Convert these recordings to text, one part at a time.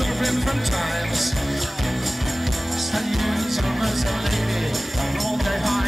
of different times. Send words of a lady, and all day.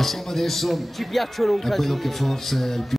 Passiamo adesso Ci piacciono un a quello che forse è il più